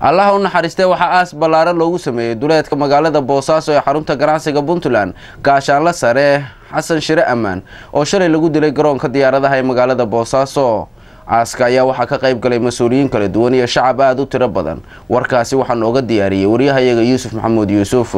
allaha u naxariistee waxaa aas ballaaran loogu sameeyey duleedka magaalada boosaaso ee xarunta ganacsiga puntland gaashaanla sare xasan shire ammaan oo shalay lagu dilay garoonka diyaaradaha ee magaalada boosaaso. Aaska ayaa waxaa ka qayb galay mas'uuliyiin kala duwan iyo shacab aada u tiro badan. Warkaasi waxaa nooga diyaariyey waryahayaga yuusuf maxamuud yuusuf.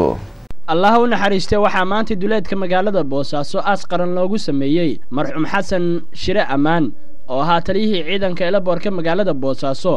Allaha u naxariistee waxaa maanta duleedka magaalada boosaaso aas qaran loogu sameeyey marxuum xasan shire ammaan oo ahaa taliyihii ciidanka elaboorka magaalada boosaaso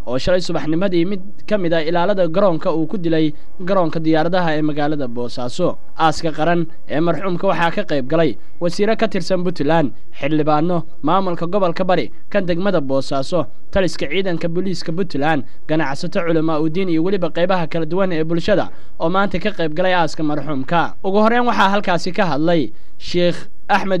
oo shalay subaxnimadii mid ka mid a ilaalada garoonka uu ku dilay garoonka diyaaradaha ee magaalada boosaaso aaska qaran ee marxuumka waxaa ka qayb galay wasiire ka tirsan puntland xildhibaano maamulka gobolka bari kan degmada boosaaso taliska ciidanka booliiska puntland ganacsato culamaa udiin iyo weliba qaybaha kala duwan ee bulshada oo maanta ka qayb galay aaska marxuumka. Ugu horreyn waxaa halkaasi ka hadlay sheekh axmed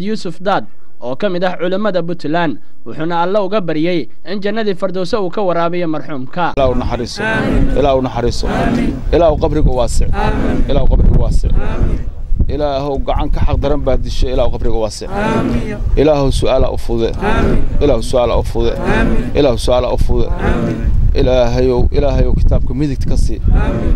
yuusuf daad oo ka mid ah culammada puntland wuxuuna alle uga baryey in jannadii fardowse uu ka waraabiyo marxuumka ilaa naxariiso ilaa qabriga waasic ilaa qabriga waasic ilaahow gacan ka xaq daran baa disho ilaa u qabriga waasic ilaahow su'aala u fude ilaahow su'aala u fude ilaahow su'aala u fude ilaahayow ilaahayow kitaabka midigta ka sii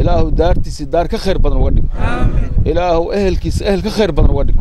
ilaahow daartiisii daar ka khayr badan uga dhig ilaahow ehelkiisa ehel ka khayr badan uga dhig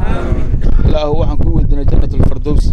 ilaahow waxaan ku weydiinay jannat alfardows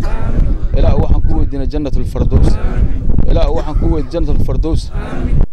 waxaan ku weydiinay jannat alfardows waxaan ku weydiinay jannat alfardows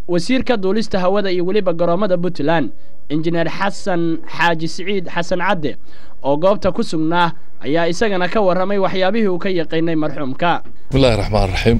wasiirka duulista hawada iyo weliba garoomada puntland injineer xasan xaaji siciid xasan cadde oo goobta ku sugnaa ayaa isagana ka warramay waxyaabihii uu ka yaqiinay marxuumka. Bismillahi raxmaan raxiim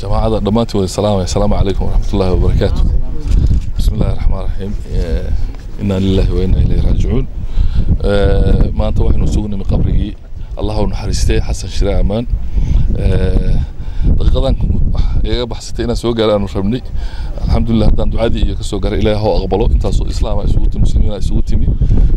jamaacada dhammaantiin wada salaamaya asalaamu calaykum waraxmatullahi wabarakaatu bismillahi raxmaan raxiim inaa lillahi wa inaa ilayhi raajicuun maanta waxaynu sugu nimi qabrigii. Allah u xasan shire ammaan daqiiqadan igaga baxsatay inaan soo gaaro aanu rabnay. Alxamdulilah haddaan ducadii iyo ka soo garay ilaah oo aqbalo. Intaasoo islaama isugu timi muslimiina isugu timi.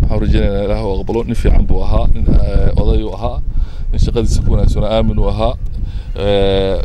Waxaan rajaynaynaa ilaah oo aqbalo. Nin fiican buu ahaa nin oday uu ahaa nin shaqadiisa ku wanaagsanoo aamin ahaa.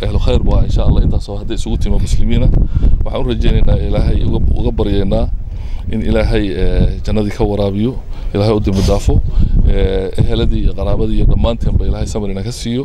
Ahlu khayr buu ahaa insha allah intaasoo hadday isugu timi muslimiina waxaan u rajaynaynaa ilaahay uga baryaynaa in ilaahay jannadii ka waraabiyo ilaahay u dembi dhaafo eheladii iyo qaraabadii iyo dhammaanteenba ilaahay samarina ka siiyo.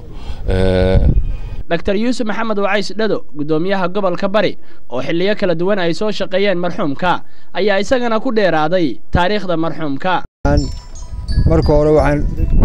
Dr yuusuf maxamed wacays dhado guddoomiyaha gobolka bari oo xilliyo kala duwan ay soo shaqeeyeen marxuumka ayaa isagana ku dheeraaday taariikhda marxuumka. Marka hore waxaan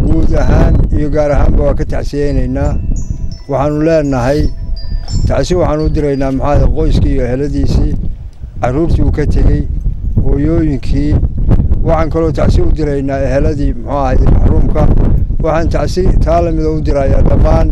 guud ahaan iyo gaar ahaanba waa ka tacsiyeynaynaa waxaanu leenahay tacsi waxaan u diraynaa maxaada qoyskii iyo eheladiisii carruurtii uu ka tegey hooyooyinkii. Waxaan kaloo tacsi u diraynaa eheladii muxuu ahay maxruumka. Waxaan tacsi taa lamida u dirayaa dhammaan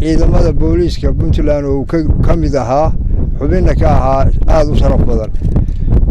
ciidamada booliiska puntland oo ka mid ahaa xubinna ka ahaa aada u sharaf badan.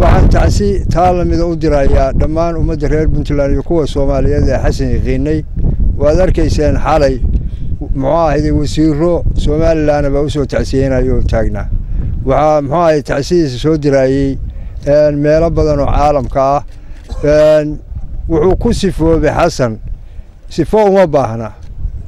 Waxaan tacsi taa lamida u dirayaa dhammaan ummadda reer puntland iyo kuwa soomaaliyeed ee xasan yaqiinay waad arkayseen xalay muxuu ahayde wasiiro somalilanna baa u soo tacsiyeynayo oo taagnaa. Waxaa muxuu ahay tacsidiisa soo diraayey meelo badan oo caalamka ah. Wuxuu ku sifoobay xasan. Sifo uma baahna.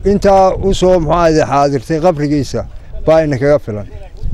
Intaa u soo muxuu xaadirtay qabrigiisa baa ina kaga filan.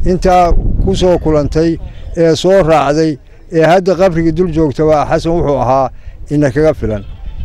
Intaa ku soo kulantay ee soo raacday ee hadda qabrigii dul joogta waa xasan wuxuu ahaa ina kaga filan.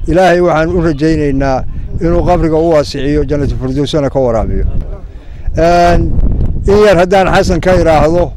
Ilaahay waxaan u rajaynaynaa inuu qabriga u waasiciyo jannatu firdowsana ka waraabiyo. In yar haddaan xasan ka idhaahdo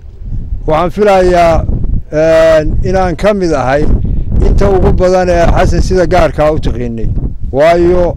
waxaan filayaa inaan ka mid ahay inta ugu badan ee xasan sida gaarkaa u taqiinay waayo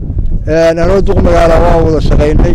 anoo duq magaala waa wada shaqaynay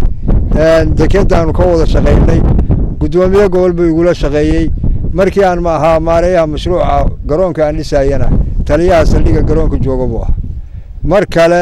dekedaanu ka wada shaqaynay guddoomiye gobol buu igula shaqeeyey. Markii aan ahaa maareeyaha mashruuca garoonka aan dhisayana taliyaha saldhigga garoonka jooga buu ah mar kale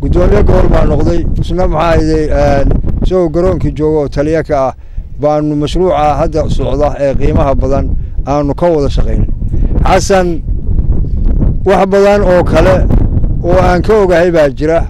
guddoomiye gobol baa noqday isna maxaa ahayday isagoo garoonkii jooga oo taliye ka ah baanu mashruuca hadda socda ee qiimaha badan aanu ka wada shaqaynay xasan wax badan oo kale oo aan ka ogahay baa jira.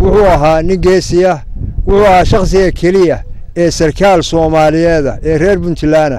Wuxuu ahaa nin geesiya wuxuu ahaa shakhsiga keliya ee sarkaal soomaaliyeeda ee reer puntland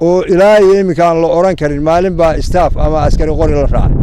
oo ilaa iyo iminka aan la odhan karin maalin baa staff ama askari qori la raacay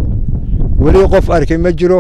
weli qof arkay ma jiro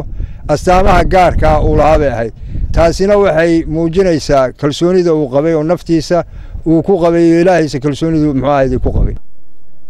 astaamaha gaarkaa uu lahaa bay ahayd. Taasina waxay muujinaysaa kalsoonida uu qabay oo naftiisa uu ku qabay iyo ilaahaysa kalsoonidu muxuu ahayday ku qabay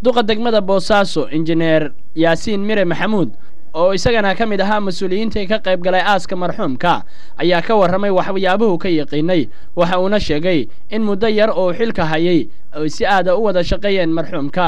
duqa degmada boosaaso injineer yaasiin mire maxamuud oo isagana ka mid ahaa mas'uuliyiintii ka qayb galay aaska marxuumka ayaa ka warramay waxyaabuhu ka yaqiinay. Waxa uuna sheegay in muddo yar oo xilka hayay ay si aada u wada shaqeeyeen marxuumka.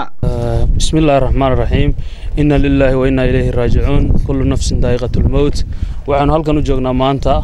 Bismi illahi raxmaan raxiim ina lilaahi wa innaa ilayhi raajicuun. Kullu nafsin daaiqat lmowt waxaanu halkan u joognaa maanta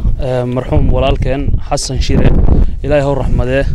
marxuum walaalkeen xasan shire ilaahay haw raxmadee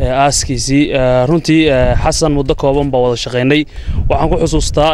aaskiisii runtii xasan muddo kooban baa wada shaqaynay. Waxaan ku xusuustaa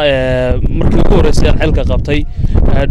markii ugu horreysay aan xilka qabtay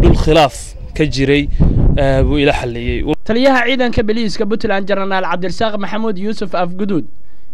dhul khilaaf ka jiray buu ila xalliyey. Taliyaha ciidanka biliiska puntland jenaraal cabdirasaaq maxamuud yuusuf afguduud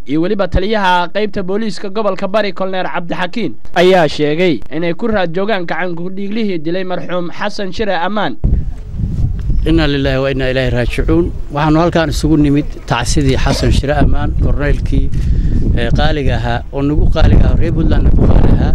iyo weliba taliyaha qaybta booliiska gobolka bari kolneer cabdixakiin ayaa sheegay inay ku raad joogaan gacankudhiiglihii dilay marxuum xasan shire ammaan inaa lilaahi wa ilaahi raajicuun waxaanu halkaan isugu nimid tacsidii xasan shire ammaan korneylkii qaaliga ahaa oo nagu qaaliga ahaa reer nagu qaali ahaa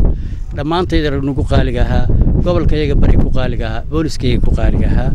dhammaantaydana nagu qaaliga ahaa gobolkayaga bari ku qaaliga ahaa booliskayaga ku qaaliga ahaa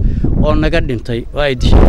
oo naga dhintay oo ay dishay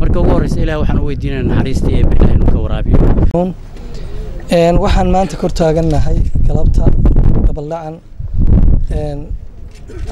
marka ugu horreysa ilaah waxaan u weydiinaya naxariistii eebba ilaah inuu ka waraabiyo. Waxaan maanta kor galabta gabaldhacan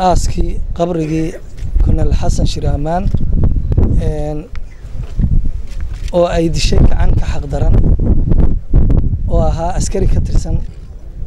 aaskii qabrigii kolonel xasan ammaan oo ay dishay gacan ka xaqdaran oo ahaa askari ka tirsan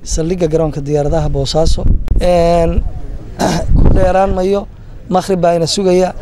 saldhigga garoonka diyaaradaha boosaaso. Ku dheeraan mayo makhrib baa ina sugaya.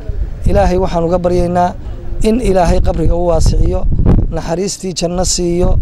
Ilaahay waxaan uga baryaynaa in ilaahay qabriga u waasiciyo naxariistii janno siiyo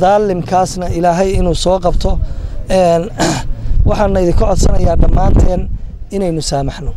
daalimkaasna ilaahay inuu soo qabto. Waxaana idinka codsanayaa dhammaanteen inaynu saamaxno.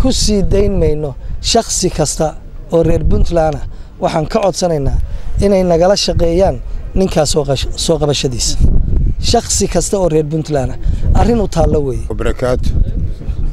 Ku sii dayn mayno shaksi kasta oo reer puntland ah waxaan ka codsanaynaa inay nagala shaqeeyaan ninkaas soo qabashadiisa shaksi kasta oo reer puntland ah arrin u taallo weeye. Barakaatu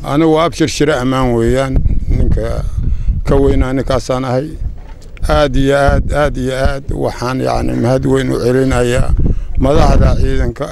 anigu abshir shire ammaan weeyaan. Ninka ka weynaa ninkaasaan ahay. Aad iyo aad aad iyo aad waxaan yacni mahad weyn u celinayaa madaxda ciidanka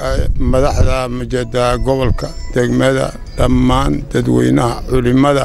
madaxda mujada gobolka degmada dhammaan dadweynaha culimada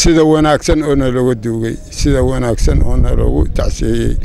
sida wanaagsan oo nalooga duugay sida wanaagsan oo naloogu tacsiyeeyey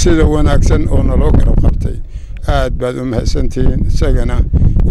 sida wanaagsan oo naloo garab qabtay. Aad baad u mahadsantihiin isagana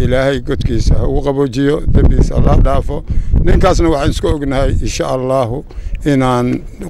ilaahay godkiisa ha ugu qaboojiyo dembigiisa allah dhaafo. Ninkaasna waxaan isku ognahay insha allahu inaan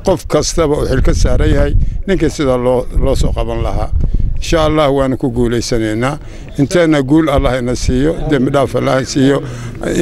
qof kastaba uu xilka saaran yahay ninkii sida loo loo soo qaban lahaa insha allah waana ku guulaysanaynaa inteena guul allah ina siiyo dembi dhaaf allah siiyo.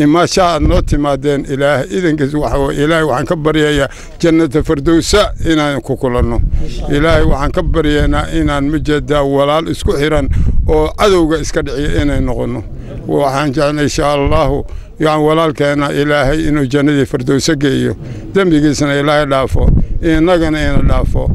Imaasha aad noo timaadeen ilaahay idankiis ilaahay waxaan ka baryayaa jannata fardowsa inaan ku kulanno. Ilaahay waxaan ka baryaynaa inaan mujeedaa walaal isku xiran oo cadowga iska dhiciya inay noqonno. Waxaan jeclay insha allahu yan walaalkeena ilaahay inuu jannadii fardowsa geeyo. Dembigiisna ilaahay dhaafo innagana ina dhaafo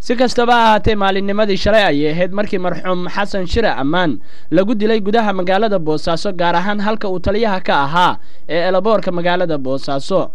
si kastaba ha ahaatee maalinnimadii shalay ayay ahayd. Markii marxuum xasan shire ammaan lagu dilay gudaha magaalada boosaaso gaar ahaan halka uu taliyaha ka ahaa ee elaboorka magaalada boosaaso.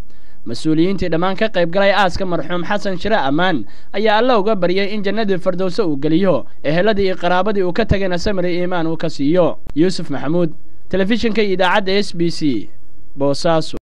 Mas'uuliyiintii dhammaan ka qayb galay aaska marxuum xasan shire ammaan ayaa alla uga baryay in jannadii fardowse uu geliyo eheladii iyo qaraabadii uu ka tagayna samiri iimaan uu ka siiyo. Yuusuf maxamuud telefishinka iyo idaacadda s b c boosaaso